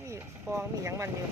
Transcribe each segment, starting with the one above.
มีฟองมีอย่างมันอยู่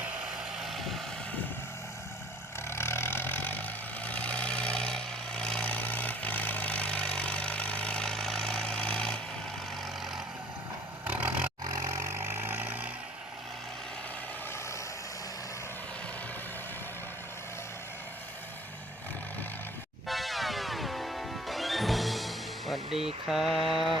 วัสดีครับ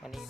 วันนี้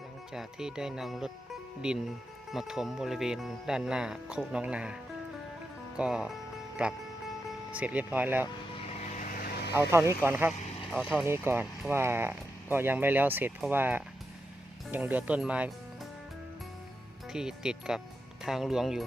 หลังจากที่ได้นำรถดินมาถมบริเวณด้านหน้าโคกน้องนา ก็ปรับเสร็จเรียบร้อยแล้ว เอาเท่านี้ก่อนครับ เอาเท่านี้ก่อนเพราะว่าก็ยังไม่แล้วเสร็จเพราะว่ายังเหลือต้นไม้ที่ติดกับทางหลวงอยู่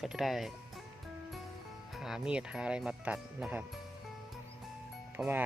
ก็จะได้หามีดหาอะไรมาตัดนะครับ เพราะว่า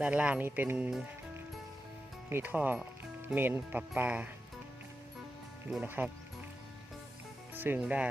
ด้านล่างนี้เป็นมีท่อเมนปรับปลาอยู่นะครับ ซึ่งได้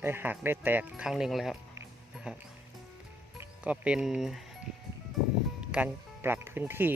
ได้หักได้แตกครั้งหนึ่งแล้วนะครับ ก็เป็นการปรับพื้นที่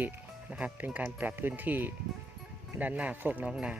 นะครับ เป็นการปรับพื้นที่ด้านหน้าโคกน้องนา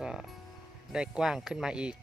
ก็ได้กว้างขึ้นมาอีก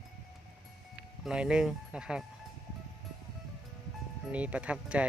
หน่อยนึงนะครับวันนี้ประทับใจ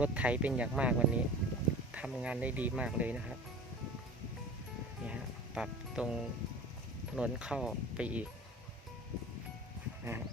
รถไถเป็นอย่างมากวันนี้ทำงานได้ดีมากเลยนะครับนี่ฮะปรับตรงถนนเข้าไปอีกนะฮะ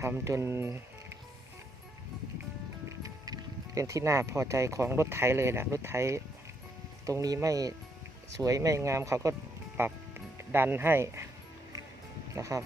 ทำจน เป็นที่น่าพอใจของรถไถเลยนะรถไถตรงนี้ไม่ สวยไม่งามเขาก็ปรับดันให้นะครับ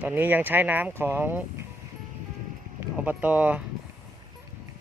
ตอนนี้ยังใช้น้ำของอบต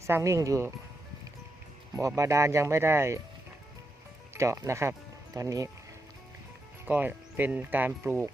สร้างมิ่งอยู่บ่อบาดาลยังไม่ได้เจาะนะครับ ตอนนี้ก็เป็นการปลูก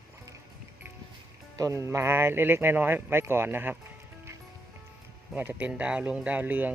ต้นไม้เล็กๆน้อยๆไว้ก่อนนะครับว่าจะเป็นดาวลงดาวเรือง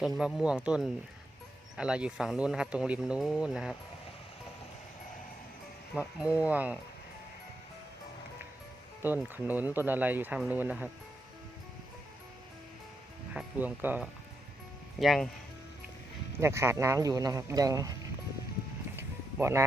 ต้นมะม่วงต้นอะไรอยู่ฝั่งนู้นนะครับ ตรงริมนู้นนะครับมะม่วง ต้นขนุนต้นอะไรอยู่ทางนู้นนะครับภาพรวมก็ยังยังขาดน้ำอยู่นะครับ ยังบ่อน้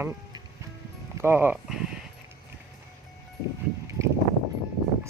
ำก็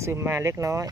ซึมมาเล็กน้อย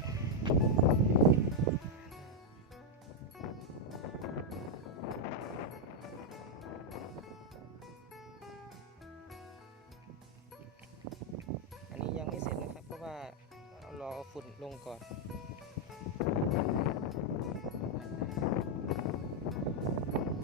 ฝุ่นลงก่อน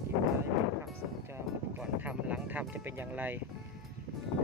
เก็บรายความทรงจก่อนทำหลังทำจะเป็นอย่างไร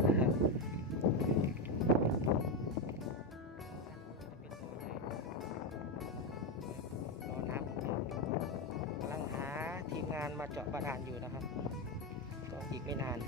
นะครับรอน้ำกำลังหาทีมงานมาเจาะบาดาลอยู่นะครับ ก็อีกไม่นาน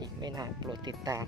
อีกไม่นานโปรดติดตาม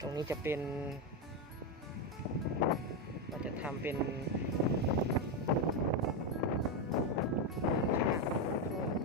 ตรงนี้จะเป็น ทำเป็น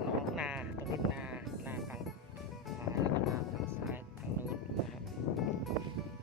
หนองนาตรงนี้นานาฝั่งขวาแล้วก็นาฝั่งซ้ายทางนู้นนะครับ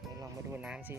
เดี๋ยวลองมาดูน้ำสิ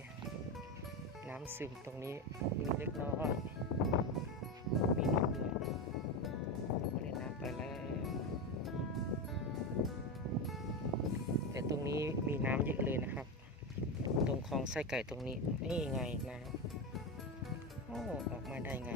น้ำซึมตรงนี้มีเล็กน้อยมีนิดเดียวไม่ได้น้ำไปแล้วแต่ตรงนี้มีน้ำเยอะเลยนะครับ ตรงคลองไส้ไก่ตรงนี้นี่ไงนะโอ้ออกมาได้ไง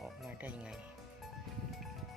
ออกมาได้ไง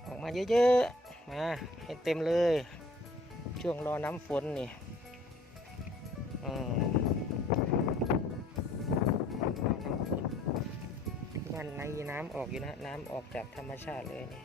ออกมาเยอะๆ มาให้เต็มเลย ช่วงรอน้ำฝนนี่อืมน้ำฝนด้านในน้ำออกอยู่นะ น้ำออกจากธรรมชาติเลยนี่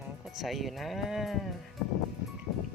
น้ำก็ใสอยู่นะ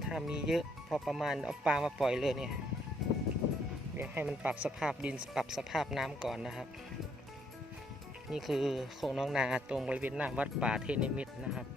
ถ้ามีเยอะพอประมาณเอาปลามาปล่อยเลยเนี่ย ดี๋ยวให้มันปรับสภาพดินปรับสภาพน้ำก่อนนะครับ นี่คือโคงน้องนาตรงบริเวณหน้าวัดป่าเทนิมิตนะครับ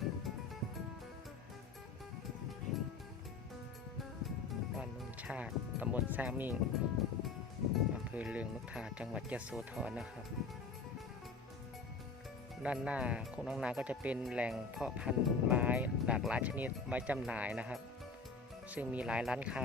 บ้านนุนชาติตำบลสร้ามิงอำเภอเลืองนกทาจังหวัดยะโสธรนะครับ ด้านหน้าโคงน้องนาก็จะเป็นแหล่งเพาะพันธุ์ไม้หลากหลายชนิดไว้จำหน่ายนะครับ ซึ่งมีหลายร้านค้า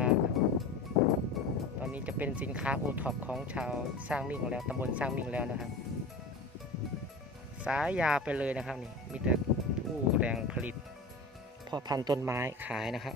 อนนี้จะเป็นสินค้าโอท็อปของชาวสร้างมิ่งแล้วตำบลสร้างมิ่งแล้วนะครับ สายยาไปเลยนะครับนี่มีแต่ผู้แรงผลิตพาะพันธุ์ต้นไม้ขายนะครับ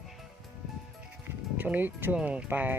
ช่วงนี้ช่วงปลาย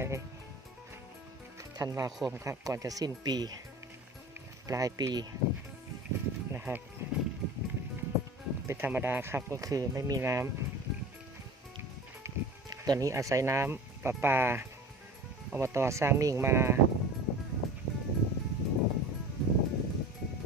ธันวาคมครับ ก่อนจะสิ้นปี ปลายปีนะครับ เป็นธรรมดาครับก็คือไม่มีน้ำตอนนี้อาศัยน้ำประปา อบตสร้างมิ่งมา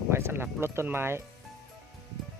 ไว้สำหรับรดต้นไม้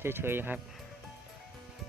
เฉยๆครับ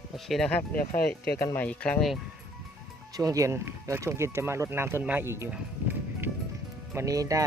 โอเคนะครับ เดี๋ยวค่อยเจอกันใหม่อีกครั้งหนึงช่วงเย็นแล้วช่วงเย็นจะมารดน้ำต้นไม้อีกอยู่ วันนี้ได้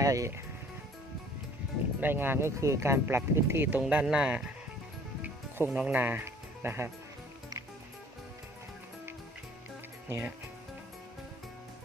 ได้งานก็คือการปรับพื้นที่ตรงด้านหน้าโคกน้องนานะครับเนี่ย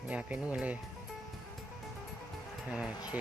อย่าไปนู่นเลย โอเค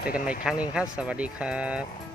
เจอกันใหม่อีกครั้งหนึ่งครับ สวัสดีครับ